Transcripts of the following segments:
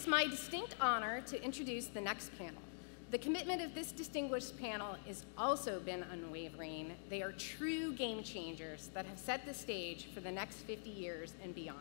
is my distinct honor to introduce the next panel. The commitment of this distinguished panel has also been unwavering. They are true game changers that have set the stage for the next 50 years and beyond.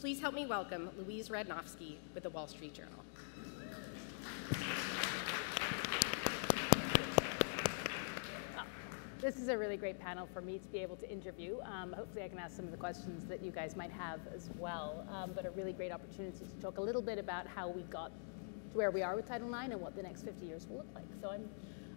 Please help me welcome Louise Radnofsky with the Wall Street Journal. This is a really great panel for me to be able to interview. Um, hopefully I can ask some of the questions that you guys might have as well, um, but a really great opportunity to talk a little bit about how we got to where we are with Title IX and what the next 50 years will look like. So I'm,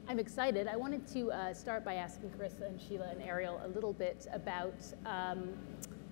I'm excited. I wanted to uh, start by asking Karissa and Sheila and Ariel a little bit about um,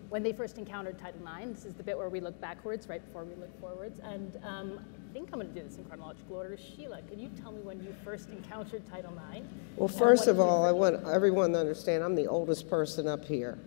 when they first encountered Title IX. This is the bit where we look backwards right before we look forwards. And um, think I'm going to do this in chronological order. Sheila, can you tell me when you first encountered Title IX? Well, first of all, I want everyone to understand I'm the oldest person up here.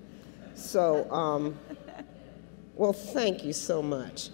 So, um, well, thank you so much.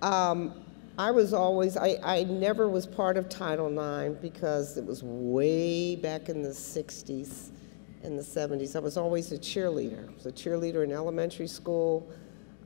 Um, I was always, I, I never was part of Title IX because it was way back in the 60s and the 70s. I was always a cheerleader. I was a cheerleader in elementary school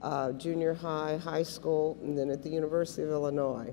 uh, junior high, high school, and then at the University of Illinois.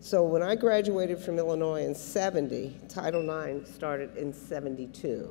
So when I graduated from Illinois in 70, Title IX started in 72.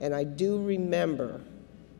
And I do remember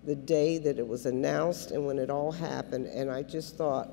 the day that it was announced and when it all happened, and I just thought,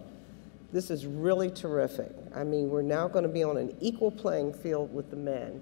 this is really terrific. I mean, we're now going to be on an equal playing field with the men.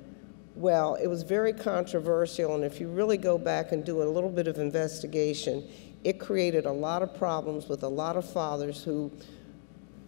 Well, it was very controversial, and if you really go back and do a little bit of investigation, it created a lot of problems with a lot of fathers who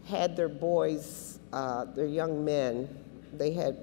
had their boys, uh, their young men, they had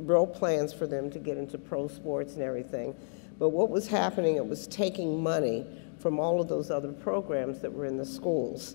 real plans for them to get into pro sports and everything. But what was happening, it was taking money from all of those other programs that were in the schools.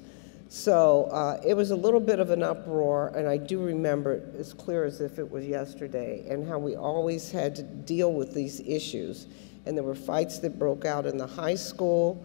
So uh, it was a little bit of an uproar, and I do remember it as clear as if it was yesterday, and how we always had to deal with these issues and there were fights that broke out in the high school,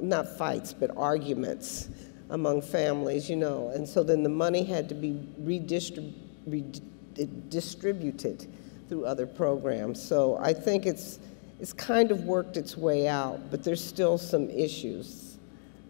not fights, but arguments among families, you know. And so then the money had to be redistributed through other programs. So I think it's, it's kind of worked its way out, but there's still some issues.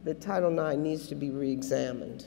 The Title IX needs to be reexamined.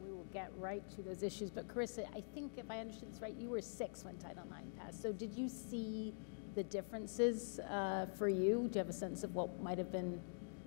We will get right to those issues, but Karissa, I think if I understood this right, you were six when Title IX passed. So did you see the differences uh, for you? Do you have a sense of what might have been?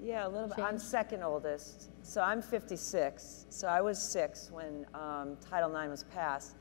Yeah, a little bit. I'm second oldest, so I'm 56. So I was six when um, Title IX was passed.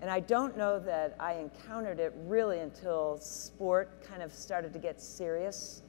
And I don't know that I encountered it really until sport kind of started to get serious.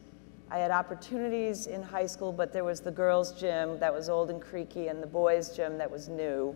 I had opportunities in high school, but there was the girls' gym that was old and creaky and the boys' gym that was new.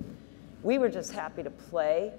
We were just happy to play.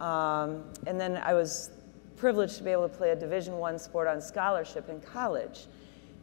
Um, and then I was privileged to be able to play a Division One sport on scholarship in college,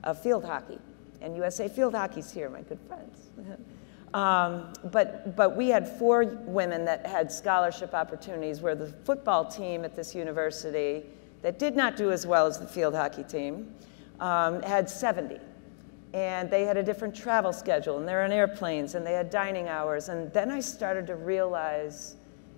uh, field hockey. And USA Field Hockey's here, my good friends. um, but, but we had four women that had scholarship opportunities where the football team at this university that did not do as well as the field hockey team um, had 70 and they had a different travel schedule and they're on airplanes and they had dining hours and then i started to realize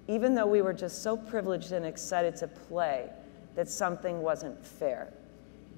even though we were just so privileged and excited to play that something wasn't fair.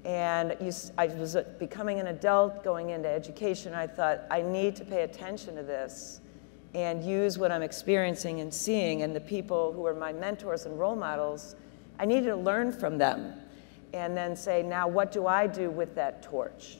And you, I was becoming an adult, going into education. I thought, I need to pay attention to this and use what I'm experiencing and seeing and the people who are my mentors and role models. I needed to learn from them and then say, now what do I do with that torch?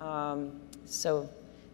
Um, so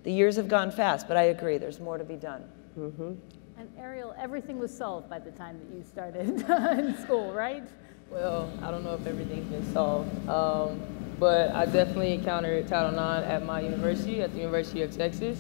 the years have gone fast, but I agree, there's more to be done. Mm -hmm. And Ariel, everything was solved by the time that you started in school, right? Well, I don't know if everything's been solved, um, but I definitely encountered Title IX at my university, at the University of Texas,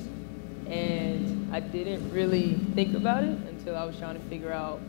and I didn't really think about it until I was trying to figure out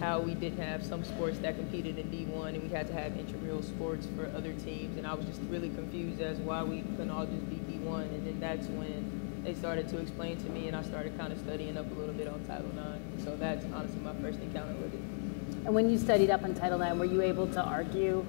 how we didn't have some sports that competed in D1 and we had to have intramural sports for other teams, and I was just really confused as why we couldn't all just be D1, and then that's when they started to explain to me, and I started kind of studying up a little bit on Title IX. So that's honestly my first encounter with it. And when you studied up on Title IX, were you able to argue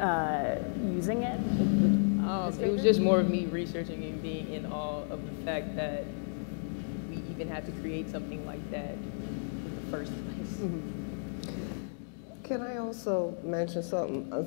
uh, using it? Um, it was just more of me researching and being in awe of the fact that we even had to create something like that in the first place. Mm -hmm. Can I also mention something? Uh,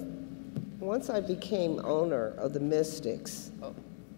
once I became owner of the Mystics, oh.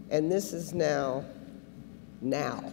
and this is now, now,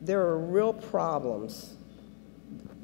there are real problems.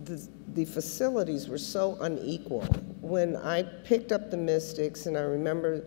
The, the facilities were so unequal. When I picked up the Mystics, and I remember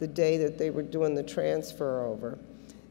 the day that they were doing the transfer over,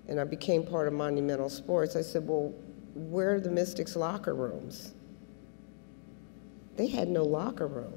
and I became part of Monumental Sports, I said, Well, where are the Mystics' locker rooms? They had no locker room.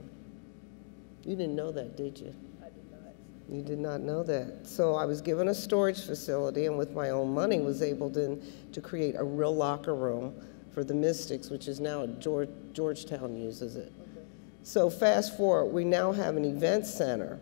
You didn't know that, did you? I did not. You did not know that. So I was given a storage facility, and with my own money, was able to, to create a real locker room for the Mystics, which is now George, Georgetown uses it. Okay. So fast forward, we now have an event center,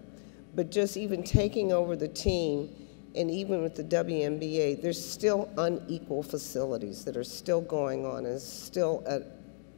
but just even taking over the team, and even with the WNBA, there's still unequal facilities that are still going on, and still an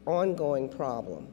ongoing problem.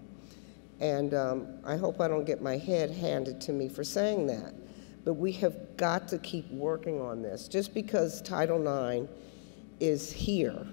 And um, I hope I don't get my head handed to me for saying that. But we have got to keep working on this. Just because Title IX is here,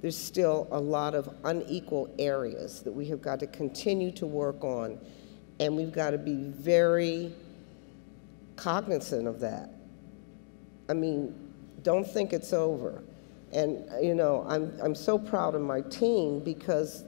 there's still a lot of unequal areas that we have got to continue to work on. And we've got to be very cognizant of that. I mean, don't think it's over. And, you know, I'm, I'm so proud of my team because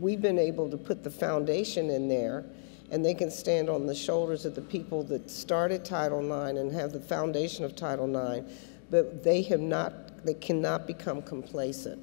we've been able to put the foundation in there and they can stand on the shoulders of the people that started Title IX and have the foundation of Title IX, but they have not, they cannot become complacent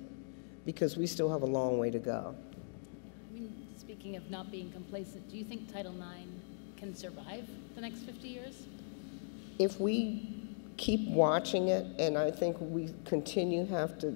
because we still have a long way to go. I mean, speaking of not being complacent, do you think Title IX can survive the next 50 years? If we keep watching it, and I think we continue have to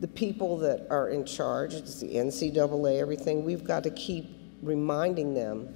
the people that are in charge, it's the NCAA, everything, we've got to keep reminding them.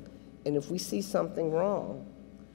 And if we see something wrong,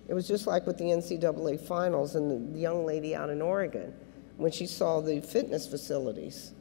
it was just like with the NCAA finals and the, young lady out in Oregon when she saw the fitness facilities.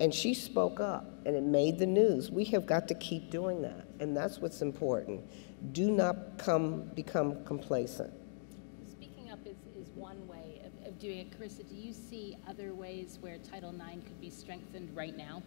And she spoke up and it made the news. We have got to keep doing that. And that's what's important. Do not come, become complacent. Speaking up is, is one way of, of doing it. Karissa, do you see other ways where Title IX could be strengthened right now?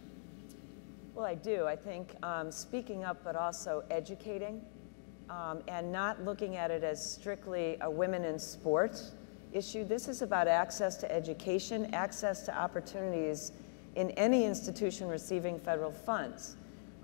Well, I do. I think um, speaking up, but also educating um, and not looking at it as strictly a women in sports issue. This is about access to education, access to opportunities in any institution receiving federal funds.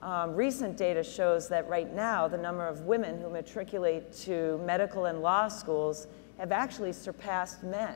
Um, recent data shows that right now the number of women who matriculate to medical and law schools have actually surpassed men.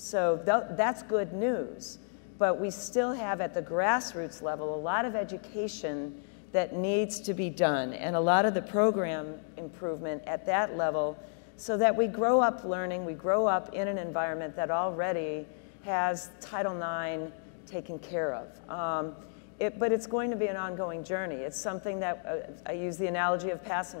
So th that's good news. But we still have at the grassroots level a lot of education that needs to be done and a lot of the program improvement at that level so that we grow up learning, we grow up in an environment that already has Title IX taken care of. Um, it, but it's going to be an ongoing journey. It's something that uh, I use the analogy of passing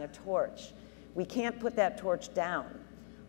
a torch. We can't put that torch down.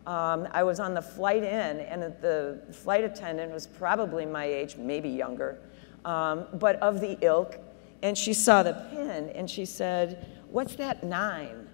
Um, I was on the flight in, and the flight attendant was probably my age, maybe younger, um, but of the ilk. And she saw the pin, and she said, What's that nine?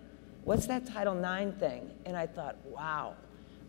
What's that Title IX thing? And I thought, wow,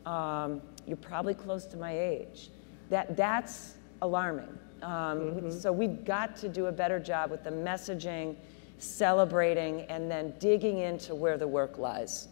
um, you're probably close to my age. That, that's alarming. Um, mm-hmm. So we've got to do a better job with the messaging, celebrating, and then digging into where the work lies.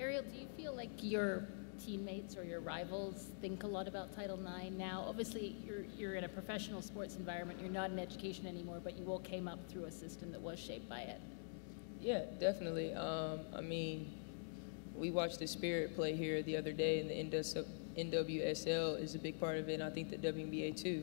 Ariel, do you feel like you're teammates or your rivals think a lot about Title IX now? Obviously, you're, you're in a professional sports environment, you're not in education anymore, but you all came up through a system that was shaped by it. Yeah, definitely. Um, I mean, we watched the Spirit play here the other day, and the NWSL is a big part of it, and I think the WNBA too.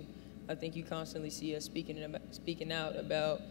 I think you constantly see us speaking, about, speaking out about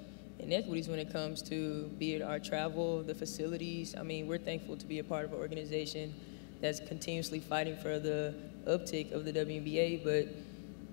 inequities when it comes to be it our travel, the facilities. I mean, we're thankful to be a part of an organization that's continuously fighting for the uptick of the WNBA, but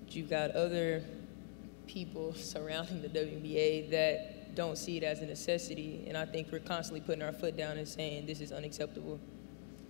you've got other people surrounding the WNBA that don't see it as a necessity, and I think we're constantly putting our foot down and saying this is unacceptable.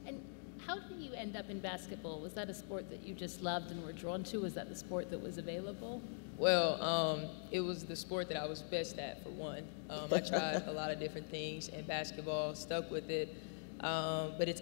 And how did you end up in basketball? Was that a sport that you just loved and were drawn to? Was that the sport that was available? Well, um, it was the sport that I was best at, for one. Um, I tried a lot of different things, and basketball stuck with it. Um, but it's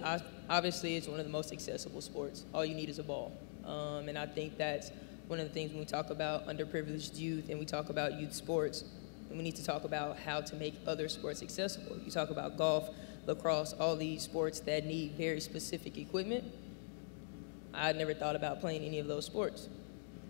obviously it's one of the most accessible sports. All you need is a ball, um, and I think that's one of the things when we talk about underprivileged youth and we talk about youth sports. we need to talk about how to make other sports accessible. You talk about golf, lacrosse, all these sports that need very specific equipment. I never thought about playing any of those sports.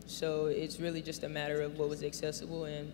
So it's really just a matter of what was accessible and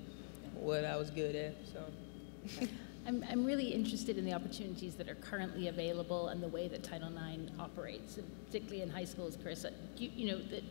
what I was good at. So. I'm, I'm really interested in the opportunities that are currently available and the way that Title IX operates, particularly in high schools, Chris. You, you know, that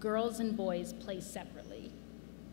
girls and boys play separately,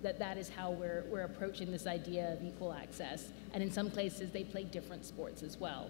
that that is how we're, we're approaching this idea of equal access. And in some places, they play different sports as well.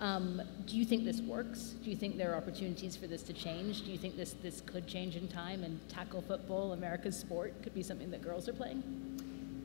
Um, do you think this works? Do you think there are opportunities for this to change? Do you think this, this could change in time and tackle football, America's sport, could be something that girls are playing?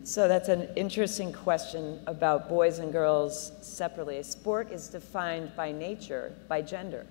So that's an interesting question about boys and girls separately. Sport is defined by nature, by gender.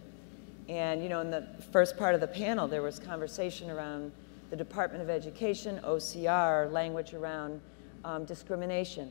And, you know, in the first part of the panel, there was conversation around the Department of Education, OCR, language around um, discrimination,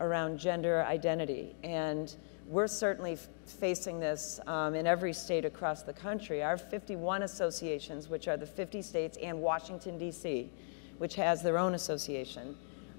around gender identity. And we're certainly facing this um, in every state across the country. Our 51 associations, which are the 50 states, and Washington, D.C., which has their own association,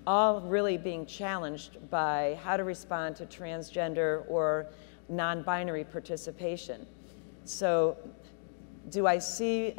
all really being challenged by how to respond to transgender or non binary participation. So, do I see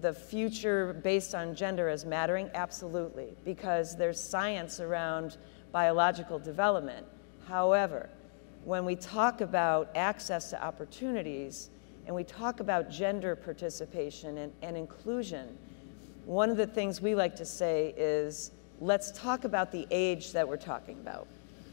the future based on gender as mattering? Absolutely, because there's science around biological development. However, when we talk about access to opportunities and we talk about gender participation and, and inclusion, one of the things we like to say is let's talk about the age that we're talking about.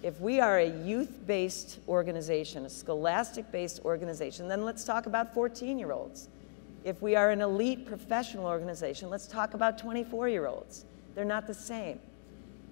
If we are a youth based organization, a scholastic based organization, then let's talk about 14 year olds. If we are an elite professional organization, let's talk about 24 year olds. They're not the same.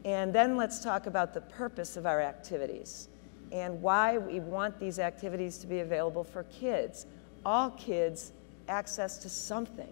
And then let's talk about the purpose of our activities and why we want these activities to be available for kids. All kids access to something.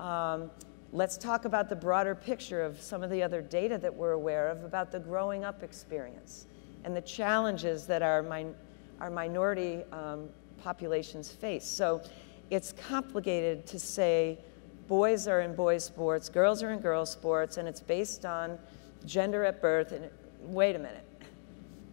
Um, let's talk about the broader picture of some of the other data that we're aware of about the growing up experience and the challenges that our, min our minority um, populations face. So it's complicated to say boys are in boys sports, girls are in girls sports, and it's based on gender at birth. And wait a minute,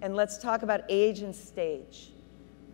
and let's talk about age and stage.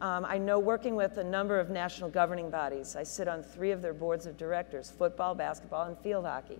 Um, I know working with a number of national governing bodies, I sit on three of their boards of directors football, basketball, and field hockey.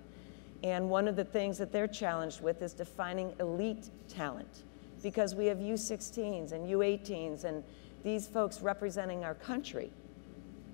And one of the things that they're challenged with is defining elite talent because we have U16s and U18s and these folks representing our country.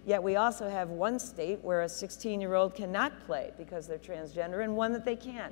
Yet we also have one state where a 16 year old cannot play because they're transgender and one that they can.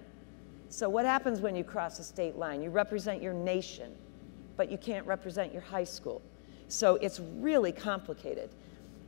So, what happens when you cross a state line? You represent your nation but you can't represent your high school. So it's really complicated.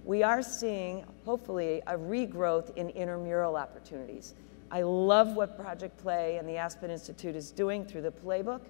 We are seeing, hopefully, a regrowth in intramural opportunities. I love what Project Play and the Aspen Institute is doing through the playbook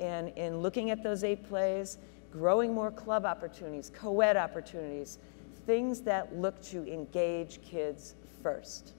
and in looking at those eight plays, growing more club opportunities, co ed opportunities, things that look to engage kids first.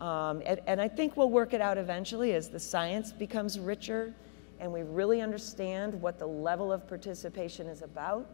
Um, and, and I think we'll work it out eventually as the science becomes richer and we really understand what the level of participation is about.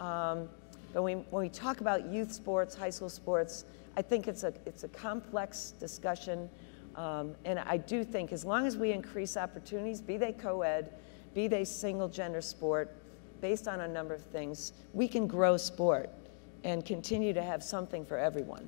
Um, but when we, when we talk about youth sports, high school sports, I think it's a, it's a complex discussion. Um, and I do think as long as we increase opportunities, be they co ed, be they single gender sport, based on a number of things, we can grow sport and continue to have something for everyone.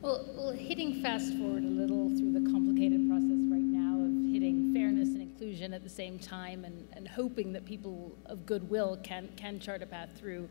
Well, well hitting fast forward a little through the complicated process right now of hitting fairness and inclusion at the same time and, and hoping that people of goodwill can, can chart a path through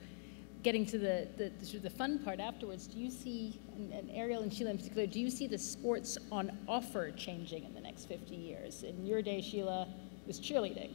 getting to the, the, the, sort of the fun part afterwards, do you see, and, and, Ariel and Sheila in particular, do you see the sports on offer changing in the next 50 years? In your day, Sheila, was cheerleading.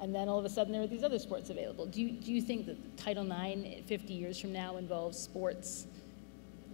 And then all of a sudden there were these other sports available. Do you, do you think that Title IX 50 years from now involves sports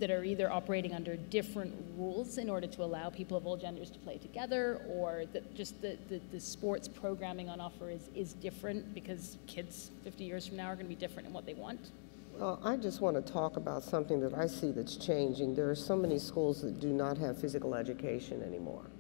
that are either operating under different rules in order to allow people of all genders to play together, or that just the, the, the, sports programming on offer is, is different because kids 50 years from now are going to be different in what they want? Well, I just want to talk about something that I see that's changing. There are so many schools that do not have physical education anymore.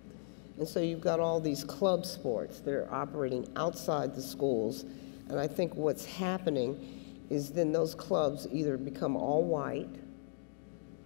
And so you've got all these club sports that are operating outside the schools. And I think what's happening is then those clubs either become all white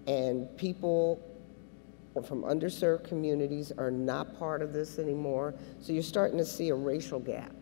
and people from underserved communities are not part of this anymore. So you're starting to see a racial gap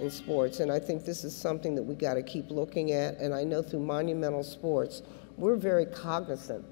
in sports. And I think this is something that we got to keep looking at. And I know through Monumental Sports, we're very cognizant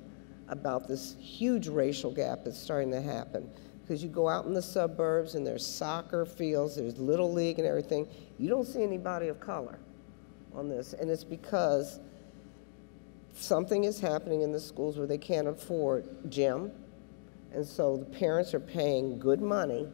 about this huge racial gap that's starting to happen. Because you go out in the suburbs and there's soccer fields, there's Little League and everything. You don't see anybody of color on this. And it's because something is happening in the schools where they can't afford gym. And so the parents are paying good money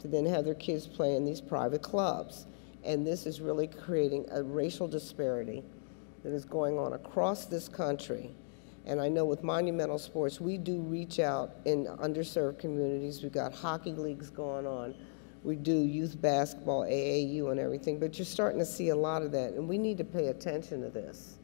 to then have their kids play in these private clubs. And this is really creating a racial disparity that is going on across this country. And I know with Monumental Sports, we do reach out in underserved communities. We've got hockey leagues going on. We do youth basketball, AAU, and everything. But you're starting to see a lot of that. And we need to pay attention to this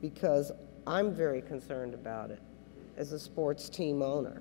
because I'm very concerned about it as a sports team owner.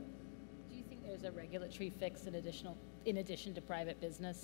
Do you think there's a regulatory fix in additional, in addition to private business?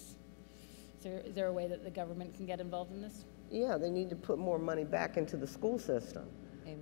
Is there, is there a way that the government can get involved in this? Yeah, they need to put more money back into the school system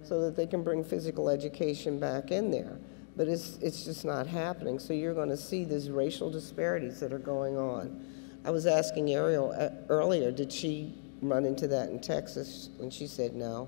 so that they can bring physical education back in there. But it's, it's just not happening. So you're going to see these racial disparities that are going on. I was asking Ariel uh, earlier, did she run into that in Texas? And she said no.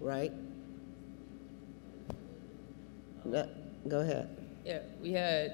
Right? No, go ahead. Yeah, we had.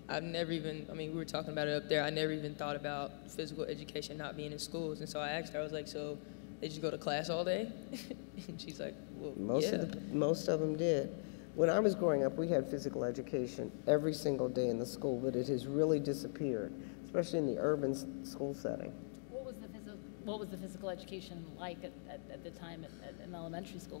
I've never even. I mean, we were talking about it up there. I never even thought about physical education not being in schools, and so I asked her. I was like, "So they just go to class all day?" and she's like, "Well, Most yeah." of the, most of them did. When I was growing up, we had physical education every single day in the school, but it has really disappeared, especially in the urban school setting. What was the physical, what was the physical education like at, at, at the time at, at an elementary school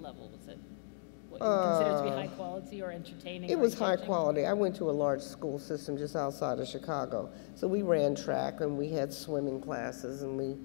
level? Was it what you consider to be high quality or entertaining? Uh, It or was high quality. I went to a large school system just outside of Chicago. So we ran track and we had swimming classes and we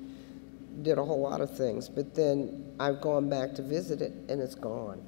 did a whole lot of things. But then I've gone back to visit it and it's gone.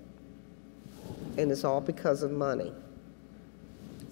And it's all because of money.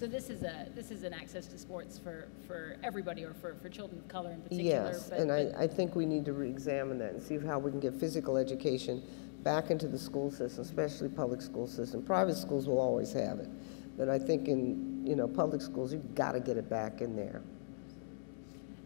So this is a, this is an access to sports for, for everybody or for, for children of color in particular? Yes, but- and I, but- I think we need to re-examine that and see how we can get physical education back into the school system, especially public school system. Private schools will always have it, but I think in, you know, public schools, you've got to get it back in there.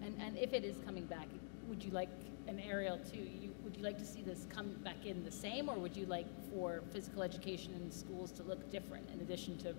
And, and if it is coming back, would you like, an Ariel too, you, would you like to see this come back in the same, or would you like for physical education in schools to look different in addition to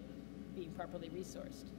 being properly resourced?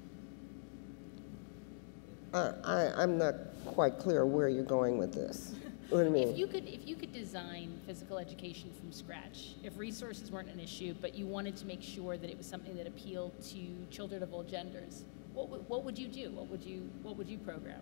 I, I, I'm not quite clear where you're going with this. What do you mean? If you could, if you could design physical education from scratch, if resources weren't an issue, but you wanted to make sure that it was something that appealed to children of all genders, what would, what would you do? What would you, what would you program?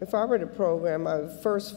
If I were to program, I would first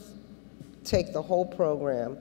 take the whole program.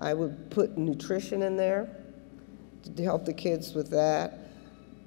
I would put nutrition in there to help the kids with that.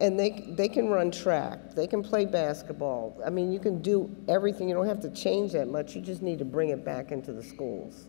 And they, they can run track, they can play basketball. I mean, you can do everything. You don't have to change that much. You just need to bring it back into the schools.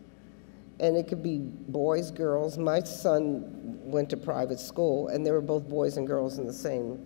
And it could be boys, girls. My son went to private school, and they were both boys and girls in the same,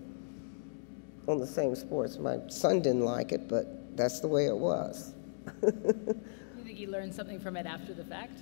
on the same sports. My son didn't like it, but that's the way it was. Do you think he learned something from it after the fact?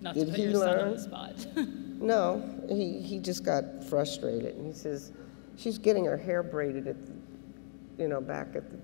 Not to Did put he your son on learn? the spot. No, he, he just got frustrated, and he says, she's getting her hair braided at, the, you know, back at the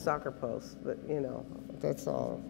soccer post, but, you know, that's all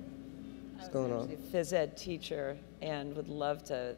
that's going on. a phys ed teacher and would love to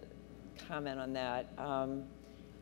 comment on that. Um,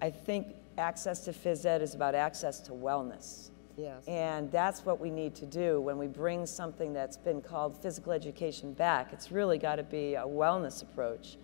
I think access to phys ed is about access to wellness. Yes. And that's what we need to do when we bring something that's been called physical education back. It's really got to be a wellness approach.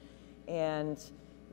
And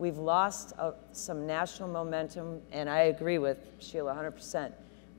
we've lost uh, some national momentum, and I agree with Sheila 100%.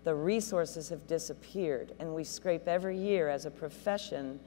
The resources have disappeared, and we scrape every year as a profession.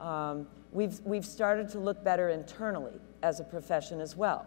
Um, we've, we've started to look better internally as a profession as well.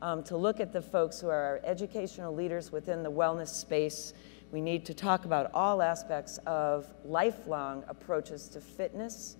Um, to look at the folks who are our educational leaders within the wellness space. We need to talk about all aspects of lifelong approaches to fitness,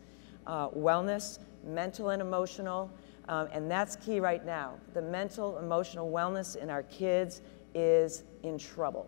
uh, wellness, mental and emotional, um, and that's key right now. The mental, emotional wellness in our kids is in trouble.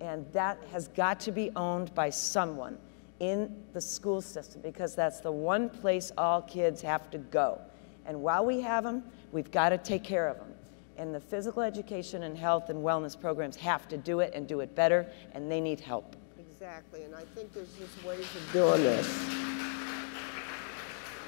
And that has got to be owned by someone in the school system because that's the one place all kids have to go. And while we have them, we've got to take care of them. And the physical education and health and wellness programs have to do it and do it better, and they need help. Exactly, and I think there's just ways of doing this.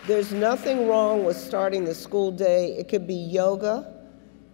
There's nothing wrong with starting the school day. It could be yoga,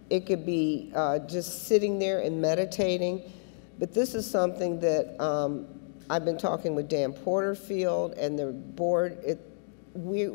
it could be uh, just sitting there and meditating, but this is something that um, I've been talking with Dan Porterfield and the board. It, we,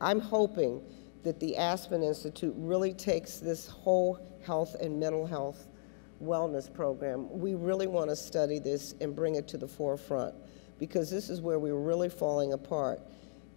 I'm hoping that the Aspen Institute really takes this whole health and mental health wellness program. We really want to study this and bring it to the forefront because this is where we're really falling apart.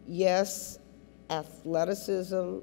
Yes, athleticism,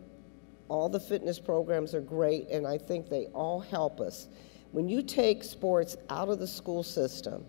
all the fitness programs are great, and I think they all help us. When you take sports out of the school system,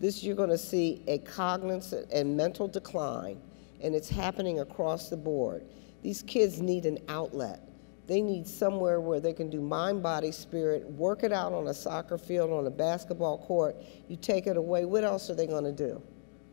this you're going to see a cognitive and mental decline, and it's happening across the board. These kids need an outlet. They need somewhere where they can do mind, body, spirit, work it out on a soccer field, on a basketball court. You take it away, what else are they going to do?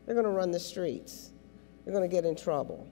They're going to run the streets. They're going to get in trouble.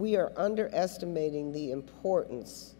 We are underestimating the importance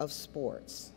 of sports.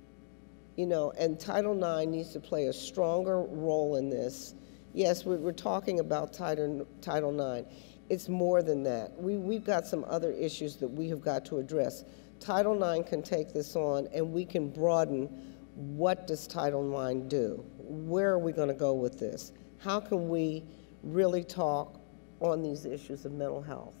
You know, and Title IX needs to play a stronger role in this. Yes, we're, talking about Title, Title IX. It's more than that. We, we've got some other issues that we have got to address. Title IX can take this on, and we can broaden what does Title IX do? Where are we going to go with this? How can we really talk on these issues of mental health?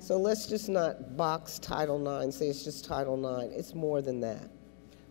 So let's just not box Title IX, say it's just Title IX. It's more than that.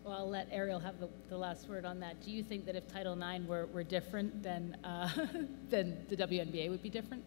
Well, I'll let Ariel have the, the last word on that. Do you think that if Title IX were, were different, then, uh, then the WNBA would be different?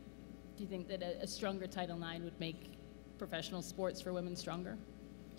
Do you think that a, a stronger Title IX would make professional sports for women stronger?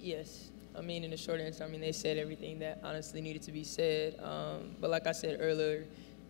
Yes. I mean, in the short answer, I mean, they said everything that honestly needed to be said. Um, but like I said earlier,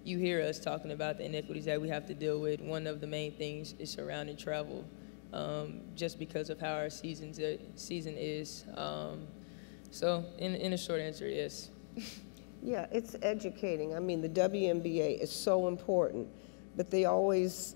you hear us talking about the inequities that we have to deal with. One of the main things is surrounding travel, um, just because of how our seasons uh, season is. Um, so, in, in a short answer, yes. Yeah, it's educating. I mean, the WNBA is so important, but they always,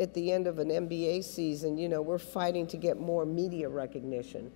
at the end of an NBA season, you know, we're fighting to get more media recognition.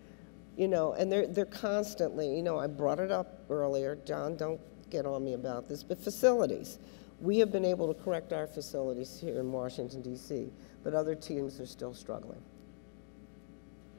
You know, and they're, they're constantly, you know, I brought it up earlier. John, don't get on me about this, but facilities. We have been able to correct our facilities here in Washington, D.C., but other teams are still struggling.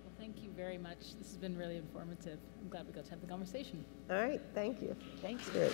Well, thank you very much. This has been really informative. I'm glad we got to have the conversation. All right, thank you. Thank you.